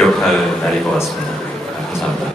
기억할 날일 것 같습니다. 감사합니다.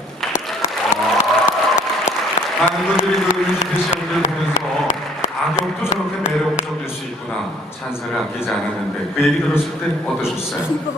많은 분들이 그 뮤지컬 시험을 보면서 악역도 저렇게 매력적일 수 있구나 찬사를 아끼지 않았는데 그 얘기 들었을 때 어떠셨어요?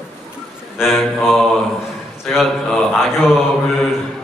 네, 어, 제가 어, 악역을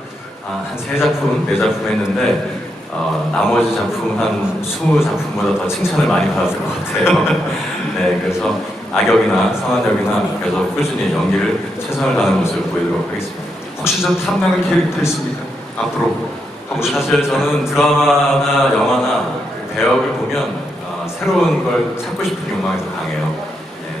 아, 한세 작품, 네 작품 했는데 어, 나머지 작품 한 20작품보다 더 칭찬을 많이 받았을 것 같아요. 네, 그래서 악역이나 성한역이나 계속 꾸준히 연기를 최선을 다하는 모습을 보이도록 하겠습니다. 혹시 저 탐나는 캐릭터 있습니까? 앞으로 하고 싶은 사실 저는 드라마나 영화나 그 배역을 보면 어, 새로운 걸 찾고 싶은 욕망이 더 강해요. 네,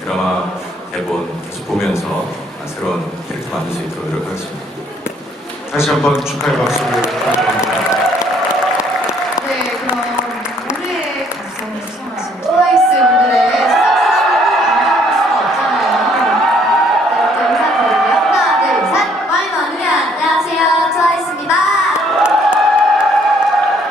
드라마 대본 계속 보면서 아, 새로운 캐릭터 만들 수 있도록 노력하겠습니다. 다시 한번 축하의 박수를 부탁드립니다.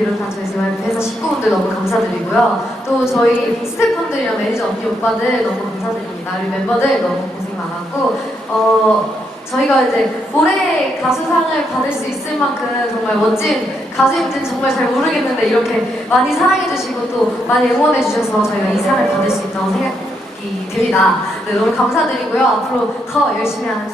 비롯한 저희 JYP 회사 식구분들 너무 감사드리고요. 또 저희 스태프분들이랑 매니저 언니 오빠들 너무 감사드립니다. 우리 멤버들 너무 고생 많았고 어, 저희가 이제 올해 가수상을 받을 수 있을 만큼 정말 멋진 가수인지는 정말 잘 모르겠는데 이렇게 많이 사랑해주시고 또 많이 응원해주셔서 저희가 이 상을 받을 수 있다고 생각이 됩니다. 네, 너무 감사드리고요. 앞으로 더 열심히 하는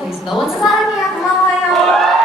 되겠습니다. 원주 사랑해요. 고마워요.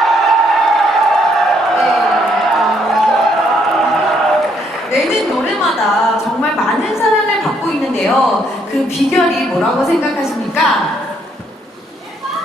있는데요. 그 비결이 뭐라고 생각하십니까?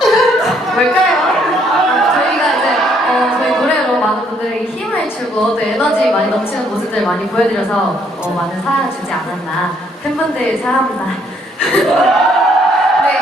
뭘까요? 저희가 이제 어, 저희 노래로 많은 분들에게 힘을 주고 또 에너지 많이 넘치는 모습들 많이 보여드려서 어, 많은 사랑을 주지 않았나 팬분들 사랑합니다. 네.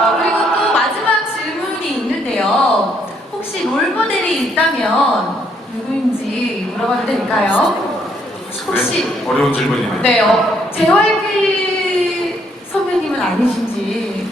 어, 그리고 또 마지막 질문이 있는데요. 혹시 롤모델이 있다면 누구인지 물어봐도 될까요? 혹시 네, 어려운 질문이네요. 네, 어, JYP 아니신지.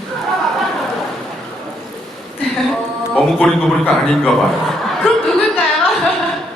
머뭇거리는 거 보니까 아닌가 봐요. 그럼 누굴까요?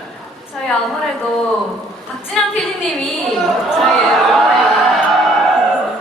저희 아무래도 박진영 PD님이 저희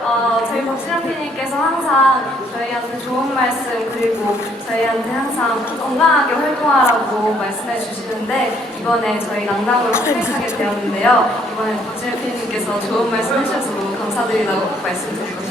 어, 저희 박진영 PD님께서 항상 저희한테 좋은 말씀 그리고 저희한테 항상 건강하게 활동하라고 말씀해 주시는데 이번에 저희 낭랑으로 컴백하게 되었는데요. 이번에 박진영 PD님께서 좋은 말씀 해주셔서 너무 감사드리다고 말씀드리고.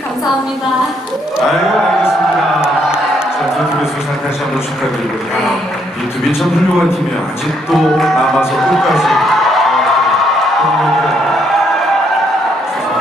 감사합니다. 아유 알겠습니다. 자, 비투비 수상 다시 한번 축하드리고 야, 비투비 참 훌륭한 팀이야. 아직도 남아서 끝까지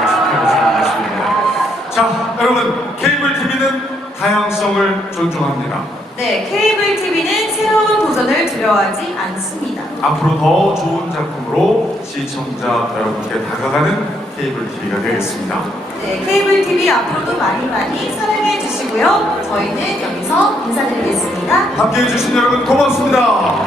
축하드리겠습니다. 자, 여러분 케이블 TV는 다양성을 존중합니다. 네, 케이블 TV는 새로운 도전을 두려워하지 않습니다. 앞으로 더 좋은 작품으로 시청자 여러분께 다가가는 케이블 TV가 되겠습니다. 네, 케이블 TV 앞으로도 많이 많이 사랑해 주시고요. 저희는 여기서 인사드리겠습니다. 함께 해주신 여러분 고맙습니다.